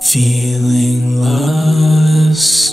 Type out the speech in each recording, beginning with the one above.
Feeling lost.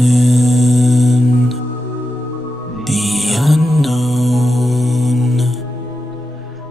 Listen, the unknown.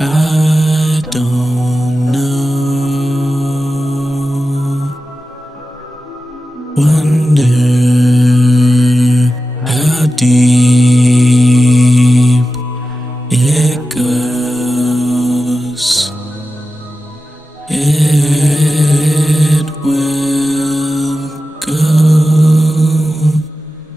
I don't know. Wonder how deep.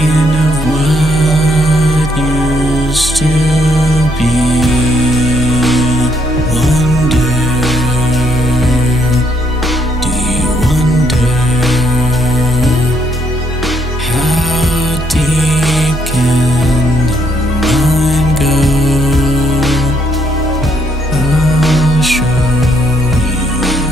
skin of one.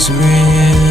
is real.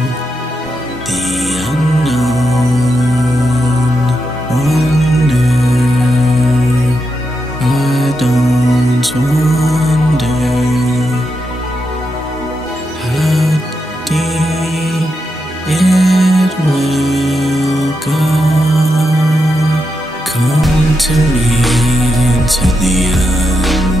to me to the end.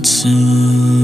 次。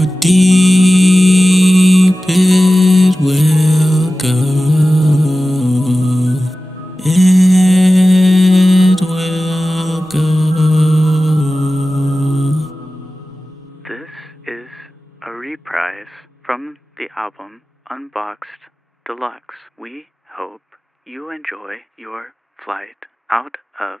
album, Unboxed Deluxe. We hope you enjoy your flight out of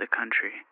the country.